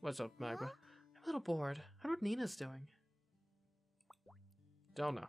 What's up, Magma? I'm a little bored. I wonder what Nina's doing. Don't know.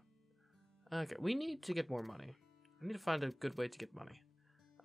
Okay, we need to get more money. We need to find a good way to get money.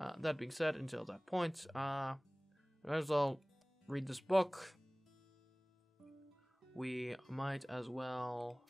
Uh, that being said, until that point, uh, might as well read this book. We might as well.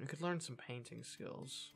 We could learn some painting skills.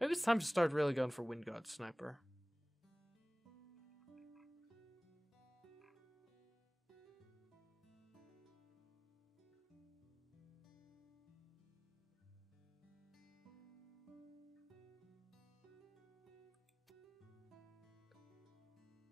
Maybe it's time to start really going for Wind God Sniper.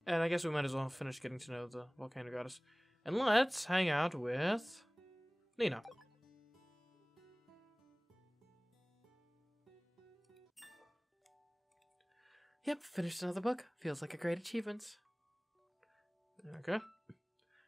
And I guess we might as well finish getting to know the volcano goddess. And let's hang out with Nina. Yep, finished another book. Feels like a great achievement. Okay.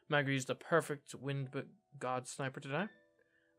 Magma used a perfect wind god sniper today.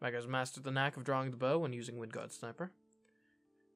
Magma has mastered the knack of drawing the bow when using wind god sniper.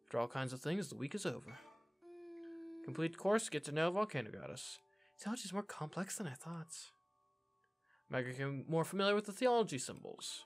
After all kinds of things, the week is over. Complete course, get to know volcano goddess. Theology is more complex than I thought. Magma became more familiar with the theology symbols.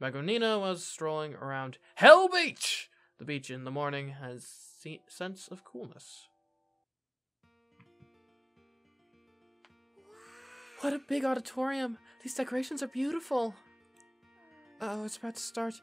Magonina was strolling around Hell Beach! The beach in the morning has se- sense of coolness. What a big auditorium! These decorations are beautiful. Oh, it's about to start.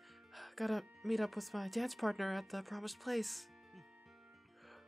Gotta meet up with my dance partner at the promised place.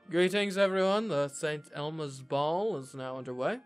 Greetings, everyone. The St. Elma's Ball is now underway.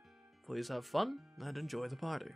Please have fun and enjoy the party.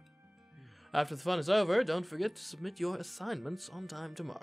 After the fun is over, don't forget to submit your assignments on time tomorrow.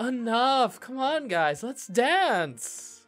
Enough! Come on, guys, let's dance!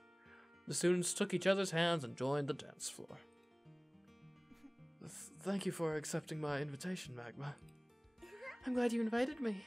The students took each other's hands and joined the dance floor. Th- Thank you for accepting my invitation, Magma. I'm glad you invited me.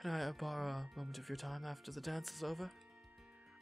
Can I borrow a moment of your time after the dance is over?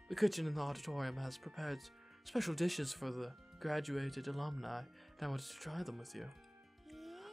The kitchen in the auditorium has prepared special dishes for the graduated alumni, and I wanted to try them with you.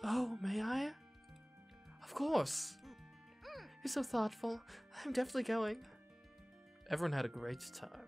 Oh, may I? Of course. You're so thoughtful. I'm definitely going. Everyone had a great time.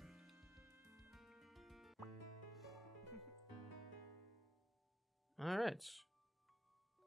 Alright.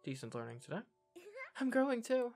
Decent learning today. I'm growing too.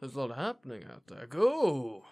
There's a lot happening out there. Go!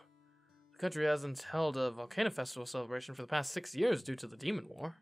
The country hasn't held a volcano festival celebration for the past six years due to the demon war.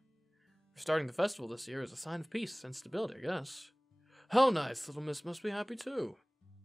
Starting the festival this year is a sign of peace and stability, I guess. How nice! Little Miss must be happy too.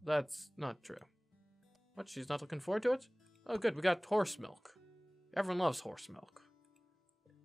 That's not true. What? She's not looking forward to it? Oh, good. We got horse milk. Everyone loves horse milk.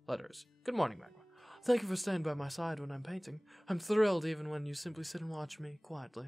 Letters. Good morning, Magma. Thank you for staying by my side when I'm painting. I'm thrilled even when you simply sit and watch me quietly.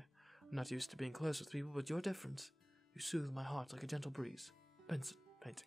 I'm not used to being close with people, but you're different. You soothe my heart like a gentle breeze. Benson, painting.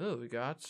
Oh, we got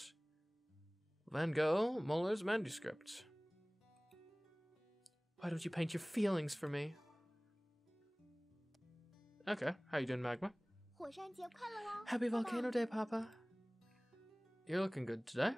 Van Gogh, Muller's manuscript. Why don't you paint your feelings for me? Okay, how you doing, Magma? Happy Volcano Day, Papa. You're looking good today.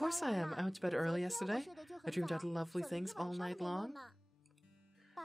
Of course I am. I went to bed early yesterday. I dreamed out lovely things all night long.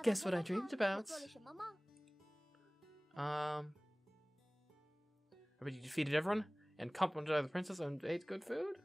Guess what I dreamed about? Um, I bet you defeated everyone and complimented the princess and ate good food.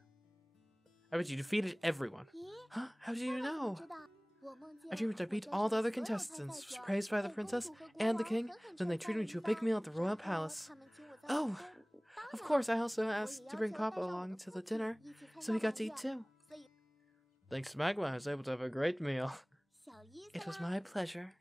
I bet you defeated everyone. Huh? How do you know? I dreamed I beat all the other contestants, was praised by the princess and the king, then they treated me to a big meal at the royal palace. Oh, of course, I also asked to bring Papa along to the dinner, so he got to eat too. Thanks to Magma, I was able to have a great meal. It was my pleasure.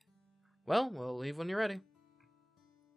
Well, we'll leave when you're ready.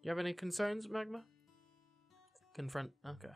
You have any concerns, Magma? Confront. Okay.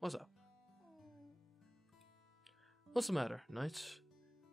What's up? What's the matter, Knight?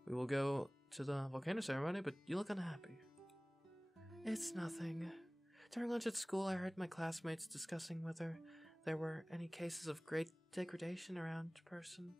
We will go to the volcano ceremony, but you look unhappy. It's nothing. During lunch at school, I heard my classmates discussing whether there were any cases of great degradation around a person.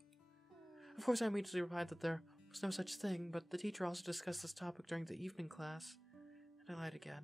Of course, I immediately replied that there was no such thing, but the teacher also discussed this topic during the evening class, and I lied again.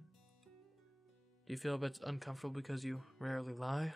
Do you feel a bit uncomfortable because you rarely lie?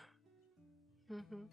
Mm-hmm.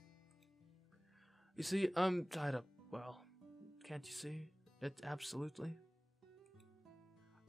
You see, I'm tied up well. Can't you see? It absolutely.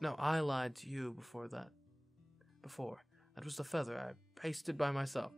No, I lied to you before that. Before. That was the feather I pasted by myself.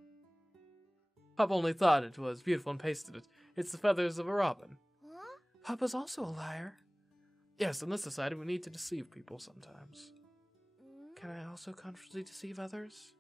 Papa only thought it was beautiful and pasted it. It's the feathers of a robin. Huh? Papa's also a liar. Yes, in this society, we need to deceive people sometimes. Can I also consciously deceive others?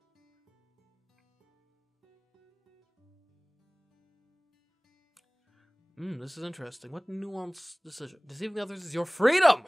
Hmm, this is interesting. What nuanced decision? Deceiving others is your freedom!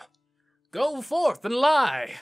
Go forth and lie!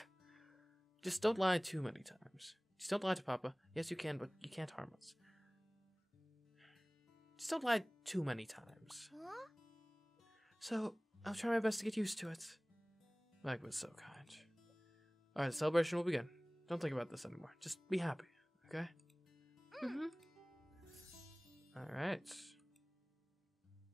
Just don't lie too many times. Just don't lie to Papa. Yes, you can, but you can't harm us. Just don't lie too many times. Huh? So, I'll try my best to get used to it. Meg was so kind. Alright, the celebration will begin. Don't think about this anymore. Just be happy, okay? Mm-hmm. Alright.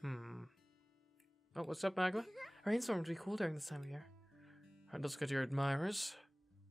Hmm. Oh, what's up, Magma? A rainstorm would be cool during this time of year. Alright, let's get your admirers.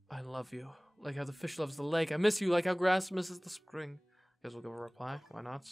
I love you. Like how the fish loves the lake. I miss you like how grass misses the spring. Guess we'll give a reply. Why not?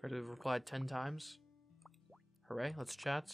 Try to replied ten times. Hooray, let's chat.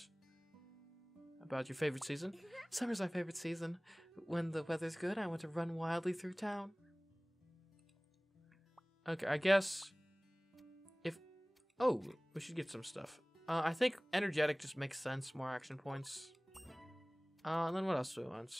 About your favorite season? Summer's my favorite season. When the weather's good, I want to run wildly through town. Okay, I guess if oh, we should get some stuff. Uh, I think energetic just makes sense. More action points. Uh, and then what else do we want?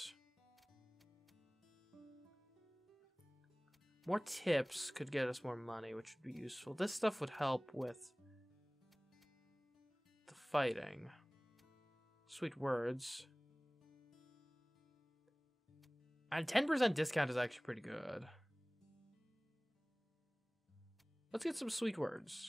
More tips could get us more money, which would be useful. This stuff would help with the fighting. Sweet words. And 10% discount is actually pretty good. Let's get some sweet words.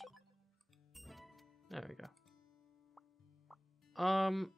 There we go. Um,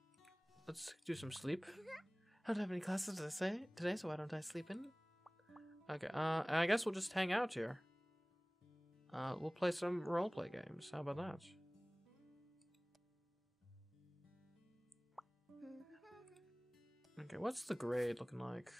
let's do some sleep. I don't have any classes to say today, so why don't I sleep in? Okay, uh, I guess we'll just hang out here. Uh, we'll play some roleplay games. How about that? Okay, what's the grade looking like?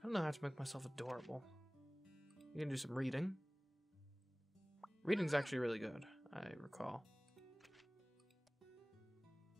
I don't know how to make myself adorable. You can do some reading. Reading's actually really good, I recall.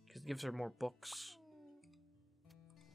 Because it gives her more books.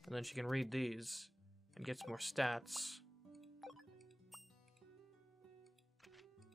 And then she can read these and gets more stats.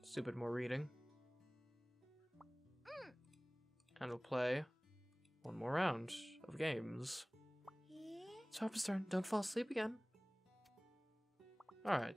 Stupid more reading. Mm. And we'll play one more round of games. It's Harper's turn. Don't fall asleep again. Alright.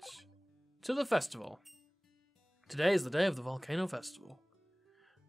To the festival. Today is the day of the Volcano Festival.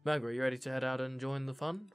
Magma, you ready to head out and join the fun?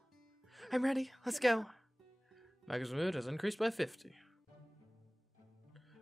I'm ready. Let's go. Magma's mood has increased by 50.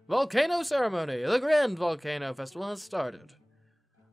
Volcano Ceremony! The Grand Volcano Festival has started.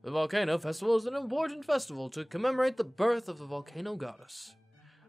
The Volcano Festival is an important festival to commemorate the birth of the volcano goddess.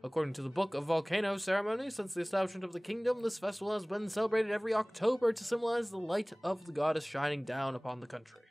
According to the Book of Volcano Ceremony, since the establishment of the kingdom, this festival has been celebrated every October to symbolize the light of the goddess shining down upon the country.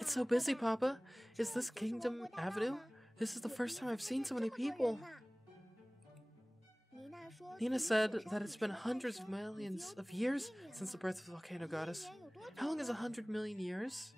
It's so busy, Papa. Is this Kingdom Avenue? This is the first time I've seen so many people. Nina said that it's been hundreds of millions of years since the birth of the volcano goddess. How long is a hundred million years?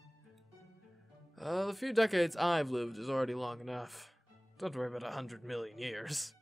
Uh, the few decades I've lived is already long enough. Don't worry about a hundred million years.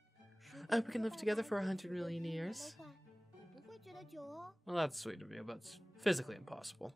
I hope we can live together for a hundred million years. Well, that's sweet of you, but it's physically impossible.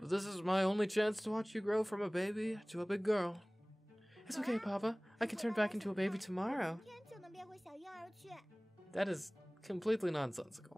But this is my only chance to watch you grow from a baby to a big girl. It's okay, Papa. I can turn back into a baby tomorrow. That is completely nonsensical.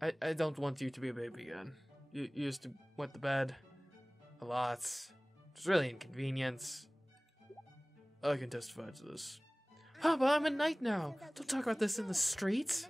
I, I don't want you to be a baby again. You, you used to wet the bed a lot. It's really inconvenience. I can testify to this. Papa, I'm a knight now. Don't talk about this in the streets.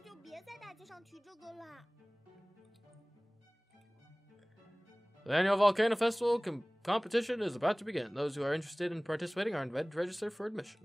The annual Volcano Festival com- competition is about to begin. Those who are interested in participating are invited to register for admission.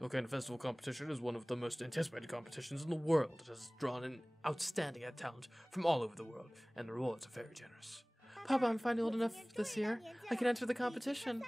The Volcano Festival competition is one of the most anticipated competitions in the world. It has drawn an outstanding talent from all over the world, and the rewards are very generous. Papa, I'm finally old enough this year. I can enter the competition.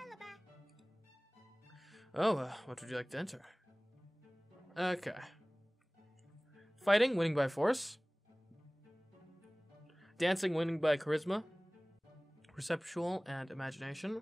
Oh, uh, what would you like to enter? Okay. Fighting, winning by force. Dancing, winning by charisma. Perceptual and imagination.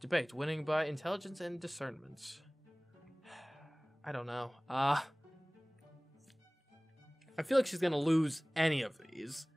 Debate, winning by intelligence and discernment. I don't know. Uh, I feel like she's gonna lose any of these.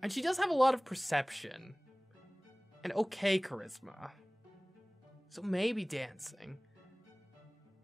And she does have a lot of perception. And okay charisma. So maybe dancing.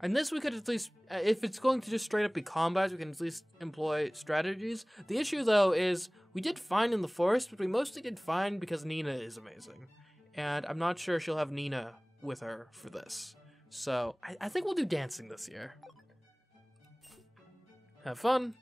And this we could at least, uh, if it's going to just straight up be combat, we can at least employ strategies. The issue though is we did fine in the forest, but we mostly did fine because Nina is amazing. And I'm not sure she'll have Nina with her for this. So I, I think we'll do dancing this year. Have fun.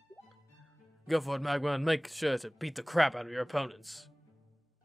Go for it, Magma, and make sure to beat the crap out of your opponents.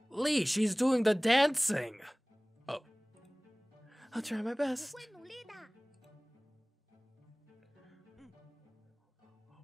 Lee, she's doing the dancing! Oh. I'll try my best.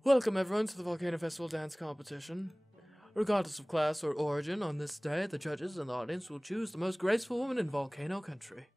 Welcome everyone to the Volcano Festival Dance Competition. Regardless of class or origin, on this day, the judges and the audience will choose the most graceful woman in Volcano Country.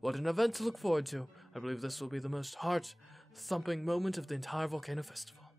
What an event to look forward to. I believe this will be the most heart-thumping moment of the entire Volcano Festival.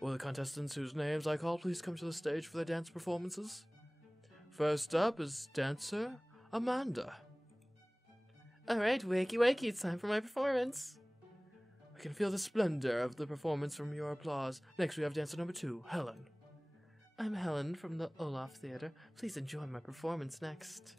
Will the contestants whose names I call please come to the stage for their dance performances? First up is dancer Amanda. Alright, wakey wakey, it's time for my performance. I can feel the splendor of the performance from your applause. Next, we have dancer number two, Helen. I'm Helen from the Olaf Theater. Please enjoy my performance next.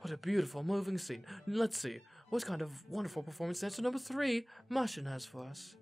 What a beautiful, moving scene. Let's see, what kind of wonderful performance dancer number three, Mashin has for us.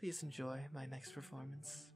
Please enjoy my next performance.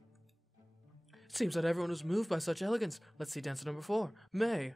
Seems that everyone was moved by such elegance. Let's see dancer number four, May.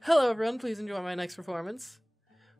Hello, everyone. Please enjoy my next performance.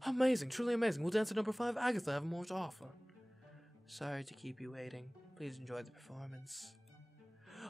Amazing, truly amazing. We'll dance dancer number five, Agatha, have more to offer? Sorry to keep you waiting. Please enjoy the performance.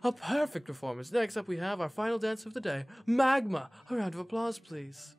A perfect performance. Next up, we have our final dance of the day, Magma. A round of applause, please.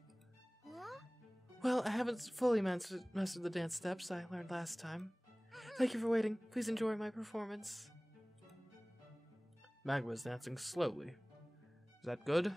Well, I haven't fully mastered, mastered the dance steps I learned last time. Thank you for waiting. Please enjoy my performance. Magma is dancing slowly. Is that good?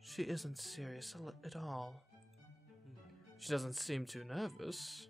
She isn't serious at all. She doesn't seem too nervous.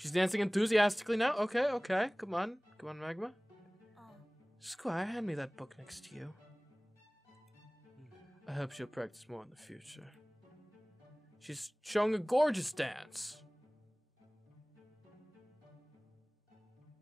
She's dancing enthusiastically now? Okay, okay. Come on. Come on, Magma. Oh. Squire, hand me that book next to you. I hope she'll practice more in the future. She's showing a gorgeous dance.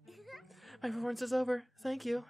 My performance is over. Thank you.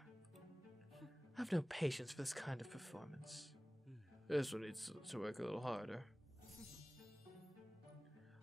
I have no patience for this kind of performance. This one needs to work a little harder.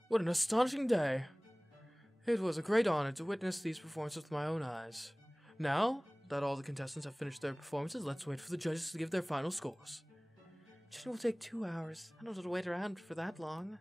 What an astonishing day! It was a great honor to witness these performances with my own eyes. Now that all the contestants have finished their performances, let's wait for the judges to give their final scores. Judging will take two hours. I don't want to wait around for that long.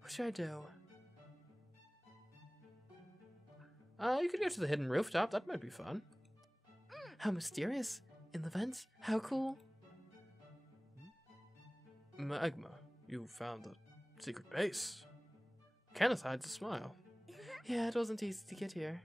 What should I do? Uh, you could go to the hidden rooftop. That might be fun. How mysterious. In the vents. How cool. Magma, you found the secret base. Kenneth hides a smile. Yeah, it wasn't easy to get here.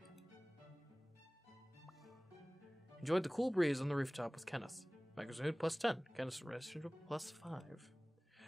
Enjoyed the cool breeze on the rooftop with Kenneth. Magazine plus 10. Kenneth's relationship plus 5.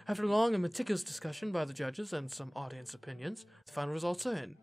After long and meticulous discussion by the judges and some audience opinions, the final results are in.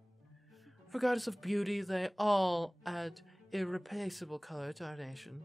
Regardless of beauty, they all add irreplaceable color to our nation.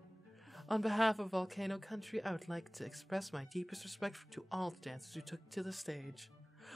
On behalf of Volcano Country, I would like to express my deepest respect to all the dancers who took to the stage.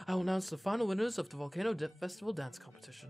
I will announce the final winners of the Volcano Dip Festival Dance Competition.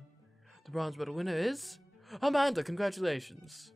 The bronze medal winner is Amanda. Congratulations.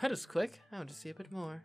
That is quick. I want to see a bit more.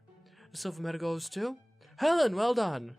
The silver medal goes to Helen. Well done.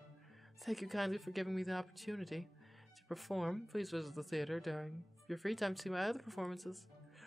Thank you kindly for giving me the opportunity to perform. Please visit the theater during your free time to see my other performances.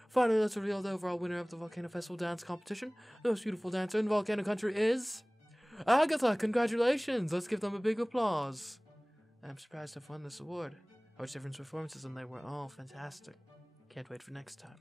Finally, let's reveal the overall winner of the Volcano Festival Dance Competition. The most beautiful dancer in Volcano Country is Agatha. Congratulations. Let's give them a big applause. I'm surprised I've won this award. Watched different performances and they were all fantastic. Can't wait for next time.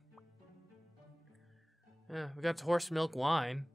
Yeah, we got horse milk wine.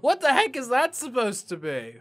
What the heck is that supposed to be?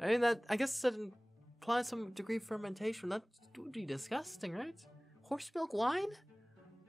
I mean, that I guess that implies some degree of fermentation. That would be disgusting, right? Horse milk wine?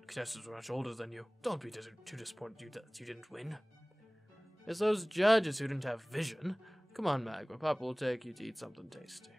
Contestants are much older than you. Don't be too disappointed you you didn't win. It's those judges who didn't have vision. Come on, Magma. Papa will take you to eat something tasty.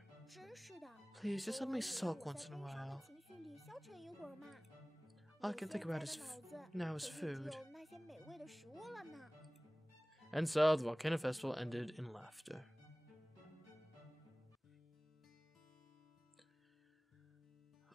Please, just let me sulk once in a while. All I can think about is now is food. And so the Volcano Festival ended in laughter.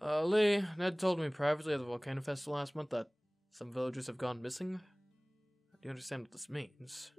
Uh, Lee, Ned told me privately at the Volcano Festival last month that some villagers have gone missing. Do you understand what this means?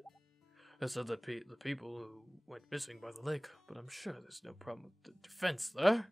I said that pe- the people who went missing by the lake, but I'm sure there's no problem with the defense there.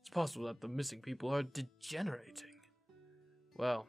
It's possible that the missing people are degenerating. Well,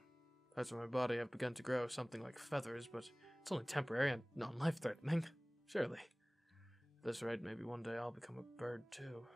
parts of my body have begun to grow something like feathers, but it's only temporary and non life threatening. Surely. At this rate, maybe one day I'll become a bird too.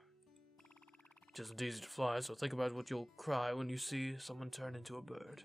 It isn't easy to fly, so think about what you'll cry when you see someone turn into a bird.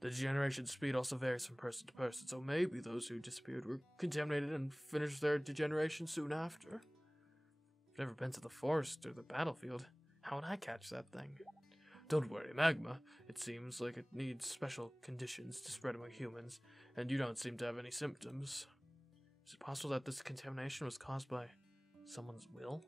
The degeneration speed also varies from person to person, so maybe those who disappeared were contaminated and finished their degeneration soon after. I've never been to the forest or the battlefield. How would I catch that thing? Don't worry, magma. It seems like it needs special conditions to spread among humans, and you don't seem to have any symptoms. Is it possible that this contamination was caused by someone's will?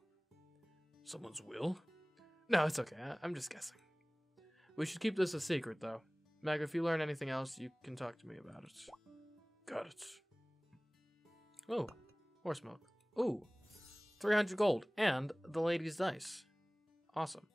Someone's will? No, it's okay. I'm just guessing. We should keep this a secret, though. Mag, if you learn anything else, you can talk to me about it. Got it. Oh, horse milk. Ooh, 300 gold and the lady's dice. Awesome.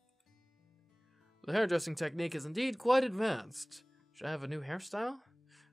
The hairdressing technique is indeed quite advanced. Should I have a new hairstyle?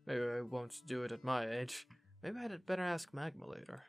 Maybe I won't do it at my age. Maybe I'd better ask Magma later.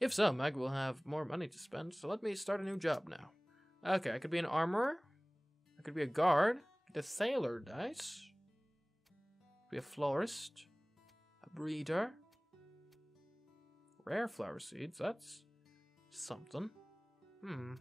If so, Magma will have more money to spend, so let me start a new job now. Okay, I could be an armorer. I could be a guard. The sailor dice. Be a florist. A breeder. Rare flower seeds, that's something. Hmm.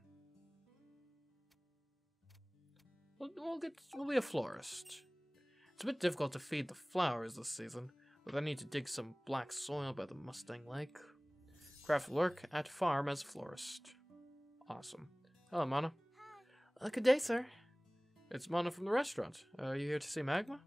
We'll, we'll get we'll be a florist. It's a bit difficult to feed the flowers this season, but I need to dig some black soil by the Mustang Lake. Craft lurk at farm as florist. Awesome. Hello, Mana. Uh, good day, sir. It's Mana from the restaurant. Uh, are you here to see Magma?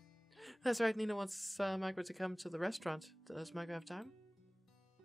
That's right, Nina wants uh, Magma to come to the restaurant. Does Magma have time?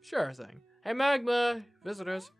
Sure thing. Hey, Magma! Visitors.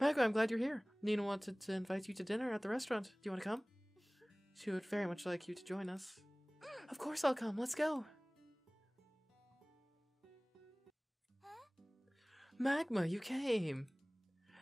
Magma, I'm glad you're here. Nina wanted to invite you to dinner at the restaurant. Do you want to come? She would very much like you to join us. Of course I'll come. Let's go. Magma, you came.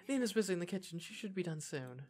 Nina's busy in the kitchen. She should be done soon.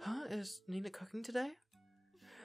Huh? Is Nina cooking today?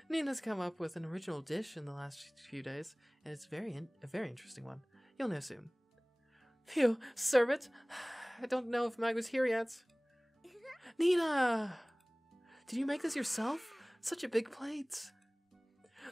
Nina's come up with an original dish in the last few days, and it's very in- a very interesting one. You'll know soon. Phew, serve it. I don't know if Mag was here yet. Nina! Did you make this yourself? Such a big plate.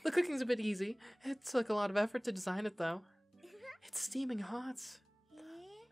The cooking's a bit easy. It took a lot of effort to design it, though. It's steaming hot.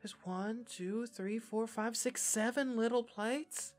There's one, two, three, four, five, six, seven little plates.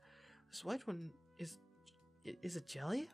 This white one is. is it jelly?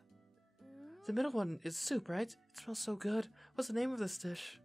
The middle one is soup, right? It smells so good. What's the name of this dish?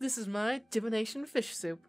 This is my divination fish soup.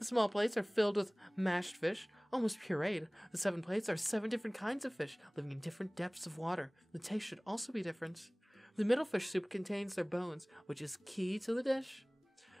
The small plates are filled with mashed fish, almost pureed. The seven plates are seven different kinds of fish, living in different depths of water. The taste should also be different. The middle fish soup contains their bones, which is key to the dish.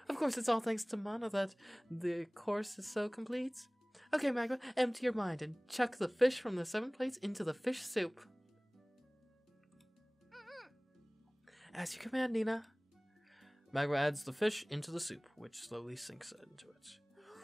Of course, it's all thanks to Mana that the course is so complete. Okay, Magma, empty your mind and chuck the fish from the seven plates into the fish soup. As you command, Nina. Magma adds the fish into the soup, which slowly sinks into it.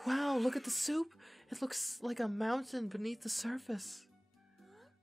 Wow, look at the soup. It looks like a mountain beneath the surface.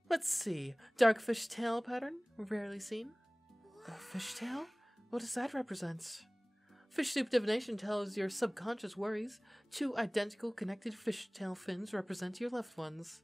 Let's see. Dark fish tail pattern, rarely seen. Oh, a fish tail? What does that represent? Fish soup divination tells your subconscious worries. Two identical connected fish tail fins represent your loved ones.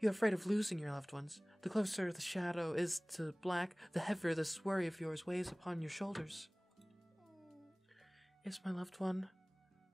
You're afraid of losing your loved ones. The closer the shadow is to black, the heavier this worry of yours weighs upon your shoulders. Is my loved one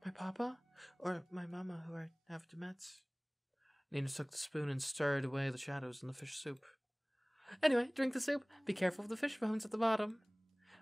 my papa? Or my mama who I haven't met? Nina took the spoon and stirred away the shadows in the fish soup. Anyway, drink the soup. Be careful of the fish bones at the bottom.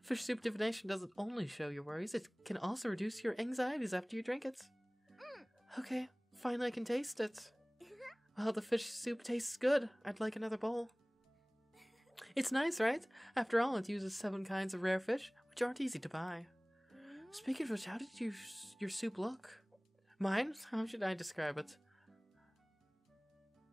Fish soup divination doesn't only show your worries, it can also reduce your anxieties after you drink it. Mm. Okay, finally I can taste it. Well, the fish soup tastes good. I'd like another bowl. It's nice, right? After all, it uses seven kinds of rare fish, which aren't easy to buy. Mm-hmm. Speaking of which, how did you, your soup look? Mine? How should I describe it?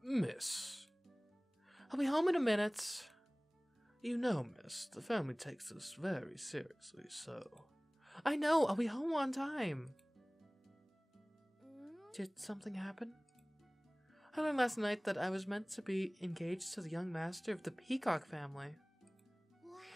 Miss. I'll be home in a minute. You know, miss, the family takes this very seriously, so. I know, I'll be home on time. Mm-hmm. Did something happen? I learned last night that I was meant to be engaged to the young master of the Peacock family.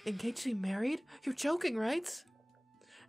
engaged to be married? You're joking, right?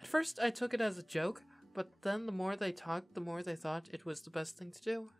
At first, I took it as a joke, but then the more they talked, the more they thought it was the best thing to do.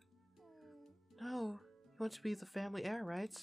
No, you want to be the family heir, right?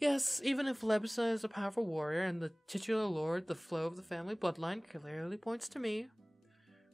Yes, even if Lebsa is a powerful warrior and the titular lord, the flow of the family bloodline clearly points to me.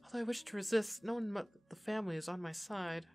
Although I wish to resist, no one but the family is on my side.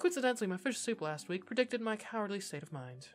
Coincidentally, my fish soup last week predicted my cowardly state of mind.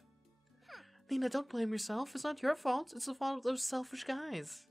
Nina, don't blame yourself. It's not your fault. It's the fault of those selfish guys.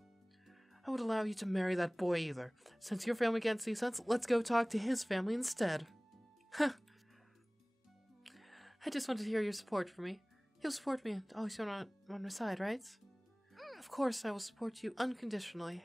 I would allow you to marry that boy either. Since your family can't see sense, let's go talk to his family instead. Huh. I just wanted to hear your support for me. You'll support me and always on, on my side, right? Of course, I will support you unconditionally.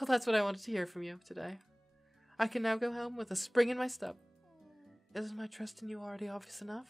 Well, that's what I wanted to hear from you today. I can now go home with a spring in my step. Isn't my trust in you already obvious enough?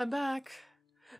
I'm back.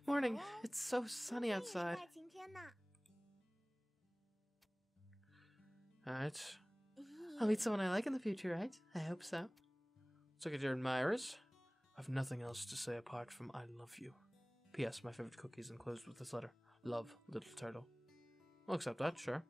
Morning. It's so sunny outside. Alright. I'll meet someone I like in the future, right? I hope so. Let's look at your admirers. I've nothing else to say apart from I love you. P.S. My favorite cookie is enclosed with this letter. Love, little turtle. I'll accept that, sure.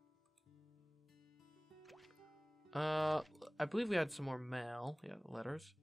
Uh, I believe we had some more mail. Yeah, letters.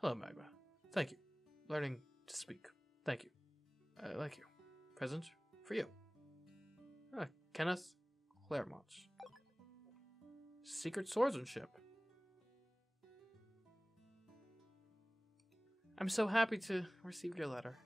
Hello, Magma. Thank you. Learning to speak. Thank you. I like you. Present for you. Ah, Kenneth Claremont. Secret swordsmanship. I'm so happy to receive your letter.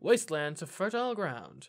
Wasteland to fertile ground.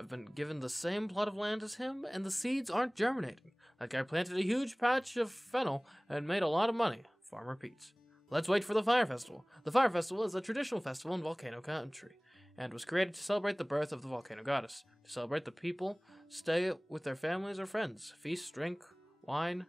I've been given the same plot of land as him, and the seeds aren't germinating. That guy planted a huge patch of fennel and made a lot of money. Farmer Pete. Let's wait for the Fire Festival. The Fire Festival is a traditional festival in Volcano Country, and was created to celebrate the birth of the volcano goddess. To celebrate the people, stay with their families or friends, feast, drink, wine,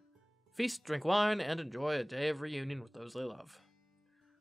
feast, drink wine, and enjoy a day of reunion with those they love.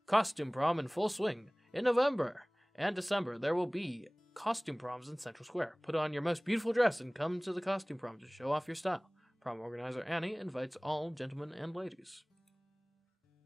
Costume prom in full swing. In November and December, there will be costume proms in Central Square. Put on your most beautiful dress and come to the costume prom to show off your style. Prom organizer Annie invites all gentlemen and ladies.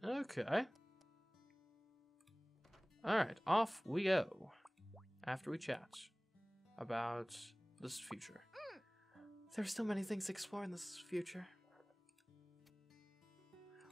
Okay. Alright, off we go. After we chat about this future. There are still many things to explore in this future.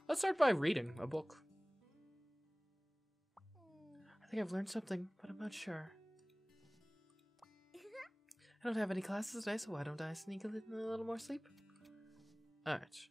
Let's start by reading a book. I think I've learned something, but I'm not sure. I don't have any classes today, so why don't I sneak a little, more sleep? Alright.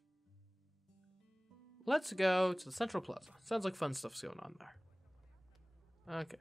Let's go to the Central Plaza. Sounds like fun stuff's going on there. Okay.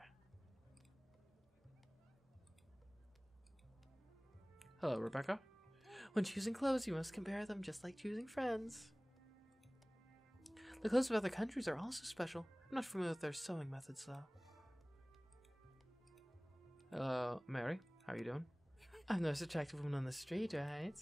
Hello, Rebecca. When choosing clothes, you must compare them just like choosing friends. The clothes of other countries are also special. I'm not familiar with their sewing methods, though. Hello, Mary. How are you doing? I'm the most attractive woman on the street, right?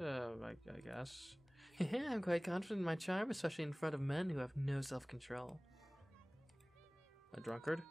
Uh, I, I guess. yeah, I'm quite confident in my charm, especially in front of men who have no self-control. A drunkard?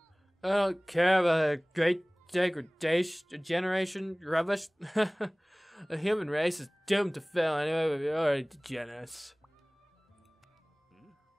I don't care about a great degradation, generation, rubbish. the human race is doomed to fail anyway, we're already degenerates.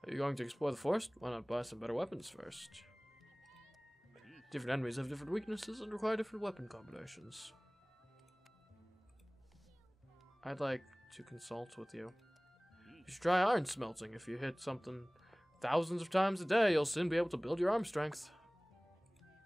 Are you going to explore the forest? Why not buy some better weapons first? Different enemies have different weaknesses and require different weapon combinations. I'd like to consult with you. You should try iron smelting. If you hit something thousands of times a day, you'll soon be able to build your arm strength.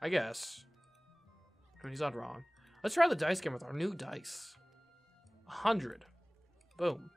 I guess. I mean, he's not wrong. Let's try the dice game with our new dice. A hundred. Boom.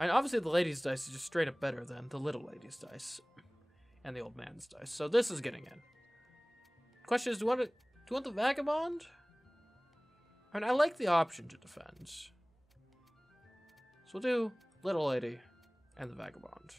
And obviously the lady's dice is just straight up better than the little lady's dice. And the old man's dice. So this is getting in. Question is, do you want to, do you want the vagabond? I mean, I like the option to defend. So we'll do little lady and the vagabond.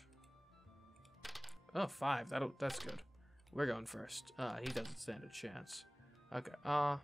Oh, five. That'll that's good. We're going first. Uh, he doesn't stand a chance. Okay. Uh.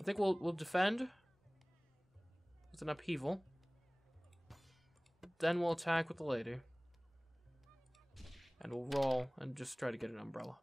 I think we'll we'll defend with an upheaval. Then we'll attack with the lady. And we'll roll and just try to get an umbrella.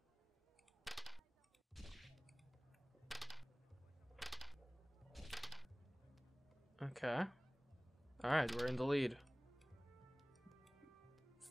Okay. Alright, we're in the lead.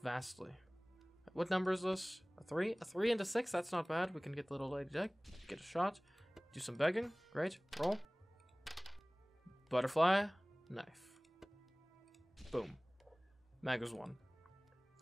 Vastly. What number is this? A three? A three and a six? That's not bad. We can get the little lady deck. Get a shot. Do some begging. Great. Roll. Butterfly. Knife. Boom. Mag was one.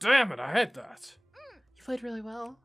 Damn it, I hate that. You played really well.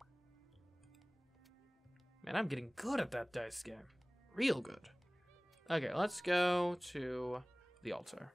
Man, I'm getting good at that dice game. Real good. Okay, let's go to the altar.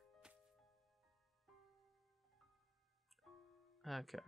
Okay.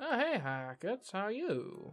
Oh, hey, Hackett, how are you?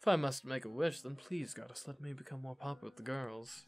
if I must make a wish, then please, goddess, let me become more popular with the girls.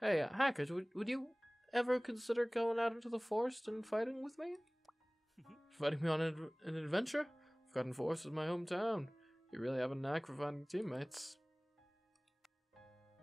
Hey, uh, Hackett, would, would you ever consider going out into the forest and fighting with me? fighting me on an, an adventure? Forgotten Forest is my hometown. You really have a knack for finding teammates.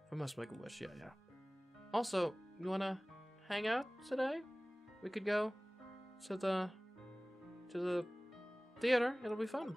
If I must make a wish, yeah, yeah. Also, you wanna hang out today? We could go to the to the theater. It'll be fun.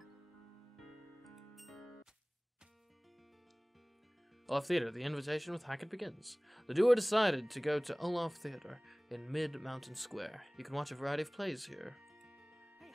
Olaf Theater, the invitation with Hackett begins. The duo decided to go to Olaf Theater in Mid Mountain Square. You can watch a variety of plays here.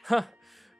Ha!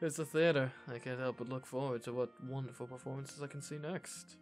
It's the theater. I can't help but look forward to what wonderful performances I can see next.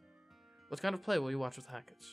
What kind of play will you watch with Hackett?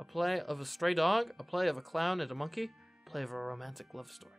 A play of a stray dog, a play of a clown and a monkey, a play of a romantic love story.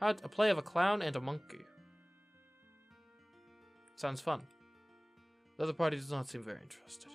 How a play of a clown and a monkey. Sounds fun. The other party does not seem very interested.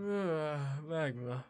Uh, magma.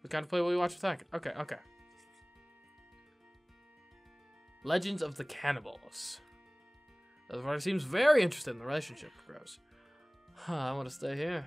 What kind of play will you watch with Hackett? Okay, okay. Legends of the Cannibals. The other party seems very interested in the relationship grows. Huh, I want to stay here.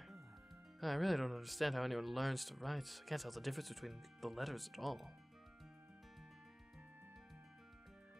I really don't understand how anyone learns to write. I can't tell the difference between the letters at all.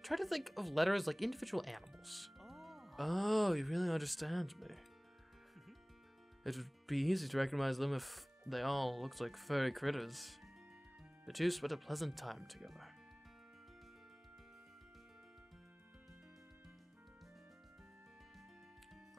Try to think of letters like individual animals. Oh, you really understand me. It would be easy to recognize them if they all looked like furry critters. The two spent a pleasant time together.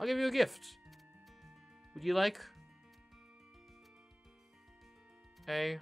I'll give you a gift. Would you like a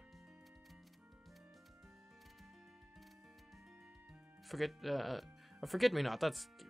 forget uh, a forget me not? That's cute.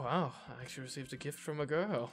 Wow, I actually received a gift from a girl.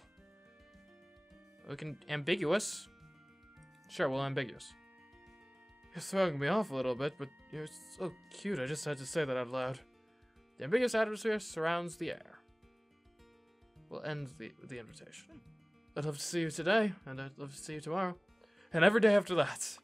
We can ambiguous. Sure, well ambiguous. You're throwing me off a little bit, but you're so cute. I just had to say that out loud. The ambiguous atmosphere surrounds the air. We'll end the the invitation. I'd love to see you today, and I'd love to see you tomorrow, and every day after that.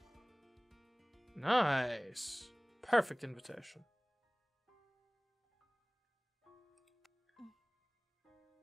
Nice, perfect invitation.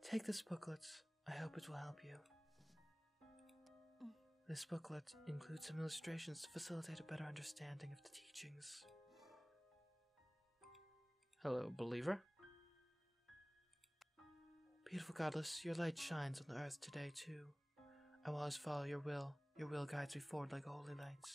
Take this booklet. I hope it will help you. This booklet includes some illustrations to facilitate a better understanding of the teachings. Hello, believer. Beautiful goddess, your light shines on the earth today too. I will always follow your will. Your will guides me forward like a holy light.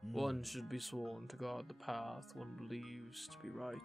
Hmm. One should be sworn to guard the path one believes to be right.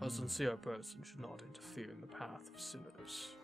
A hmm. sincere person should not interfere in the path of sinners.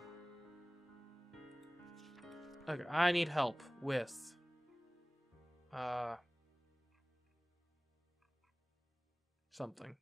Okay, I need help with uh something.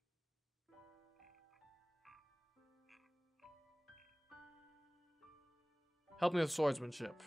Help me with swordsmanship.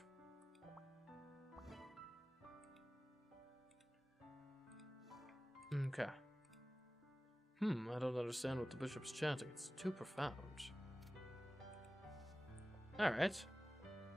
Okay. Hmm, I don't understand what the bishop's chanting. It's too profound. Alright.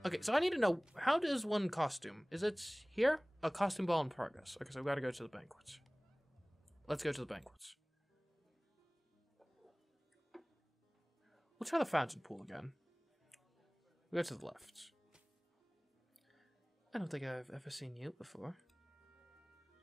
Okay, so I need to know, how does one costume? Is it here? A costume ball in progress. Okay, so I've got to go to the banquets. Let's go to the banquets. We'll try the fountain pool again. We go to the left. I don't think I've ever seen you before.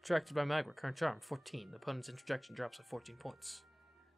Attracted by Magma, current charm, 14. The opponent's interjection drops at 14 points.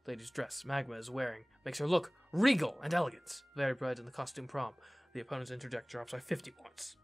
The Lady's dress Magma is wearing makes her look regal and elegant. Very bright in the costume prom. The opponent's interject drops by 50 points.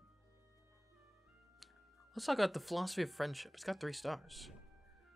Let's talk about the philosophy of friendship. It's got three stars.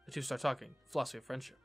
The two start talking. Philosophy of friendship.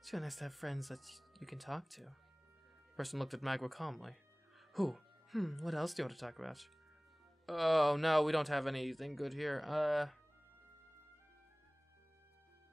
It's so nice to have friends that you can talk to. The person looked at Magma calmly. Who? Hmm, what else do you want to talk about? Oh no, we don't have anything good here. Uh,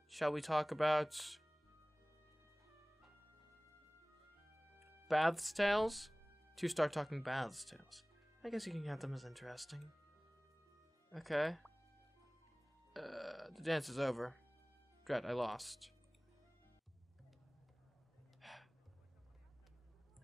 shall we talk about Bath's Tales? To start talking Bath's Tales. I guess you can count them as interesting. Okay. Uh, the dance is over. Dread, I lost.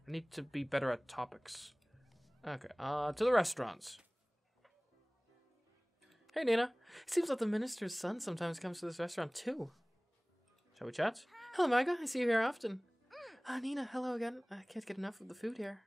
I need to be better at topics. Okay, uh, to the restaurants. Hey, Nina. It seems like the minister's son sometimes comes to this restaurant, too. Shall we chat? Hello, Magma. I see you here often. Ah, Nina, hello again. I can't get enough of the food here.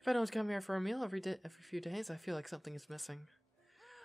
If I don't come here for a meal every day, every few days, I feel like something is missing.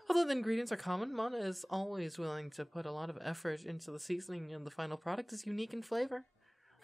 Although the ingredients are common, Mana is always willing to put a lot of effort into the seasoning, and the final product is unique in flavor.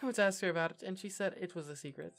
I went to ask her about it, and she said it was a secret.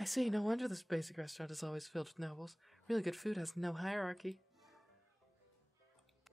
I see, no wonder this basic restaurant is always filled with nobles. Really good food has no hierarchy.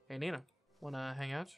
Hey, Nina, wanna hang out?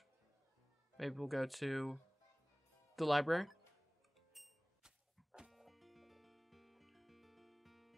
Maybe we'll go to the library?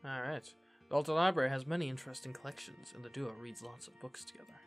Alright. The Alta Library has many interesting collections, and the duo reads lots of books together.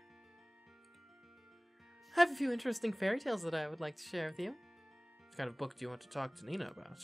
I have a few interesting fairy tales that I would like to share with you. What kind of book do you want to talk to Nina about?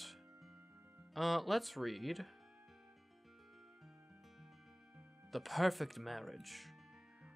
Uh, let's read The Perfect Marriage.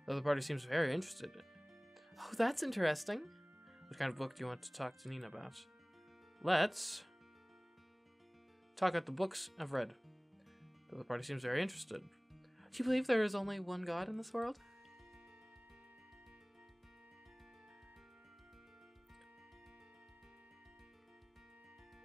The other party seems very interested in. Oh, that's interesting. What kind of book do you want to talk to Nina about? Let's talk about the books I've read. The party seems very interested. Do you believe there is only one God in this world?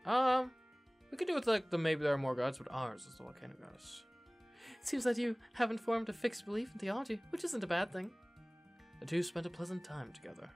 Um, we could do with like the maybe there are more gods, but ours is the volcano goddess. It seems that you haven't formed a fixed belief in theology, which isn't a bad thing. The two spent a pleasant time together.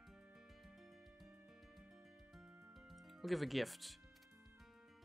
We'll give a gift.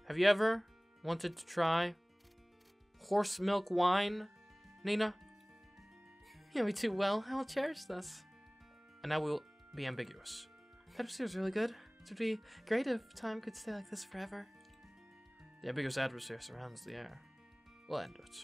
Have you ever wanted to try horse milk wine, Nina? You know me too well. I will cherish this. And now we'll be ambiguous. That atmosphere is really good. It would be great if time could stay like this forever. The ambiguous atmosphere surrounds the air. We'll end it.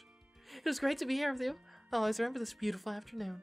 It was great to be here with you. I'll always remember this beautiful afternoon.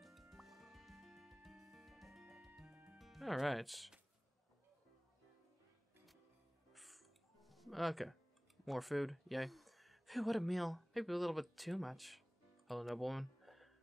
Alright. Okay. More food. Yay. Phew, what a meal. Maybe a little bit too much. Hello, noblewoman.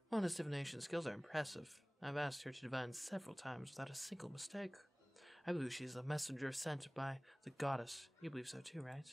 Mona's divination skills are impressive. I've asked her to divine several times without a single mistake. I believe she's a messenger sent by the goddess. You believe so too, right?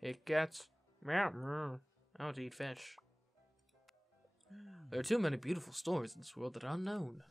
It gets. I want to eat fish. There are too many beautiful stories in this world that are unknown.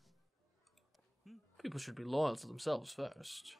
Hmm. People should be loyal to themselves first.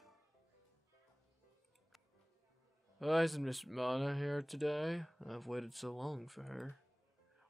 Why isn't Miss Mana here today? I've waited so long for her.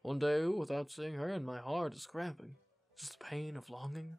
One day without seeing her, and my heart is cramping. Just the pain of longing.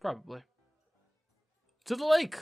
Probably. To the lake!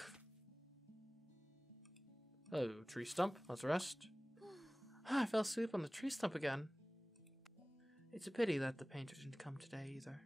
Oh, tree stump. Let's rest. Ah, I fell asleep on the tree stump again. It's a pity that the painter didn't come today either.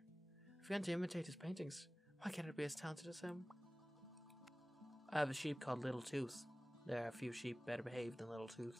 I've begun to imitate his paintings. Why can't it be as talented as him? I have a sheep called Little Tooth. There are a few sheep better behaved than Little Tooth.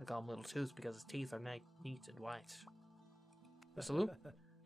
I call him Little Tooth because his teeth are ni- neat and white. Mr. Lou?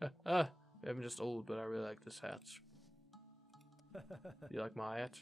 uh, uh, I'm just old, but I really like this hat. You like my hat?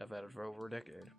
I've had it for over a decade.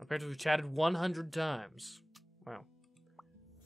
Apparently we've chatted 100 times. Wow.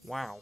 Wow.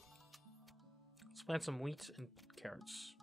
Let's plant some wheat and carrots.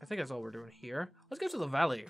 I think that's all we're doing here. Let's go to the valley.